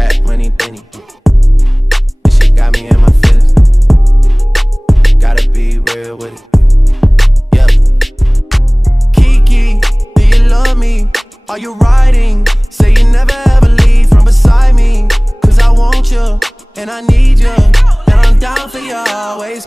Trap money, Benny. This shit got me in my feelings. Gotta be real with it. Yeah. Kiki, do you love me? Are you riding? Say you never ever leave from beside me. Cause I want you, and I need you. And I'm down for you always,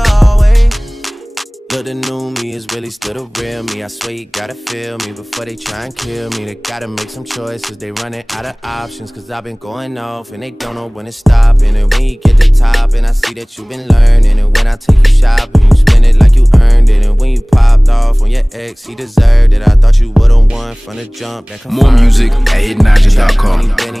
The new me is really still the real me. I swear you gotta feel me before they try and kill me. They gotta make some choices. They running out of options. Cause I've been going off and they don't know when to stop. And when you get to top, and I see that you've been learning. And when I take you shopping, you spend it like you earned it. And when you popped off on your ex, he deserved it. I thought you would've won from the jump. That More music at Benny.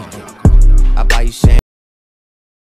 I buy you champagne.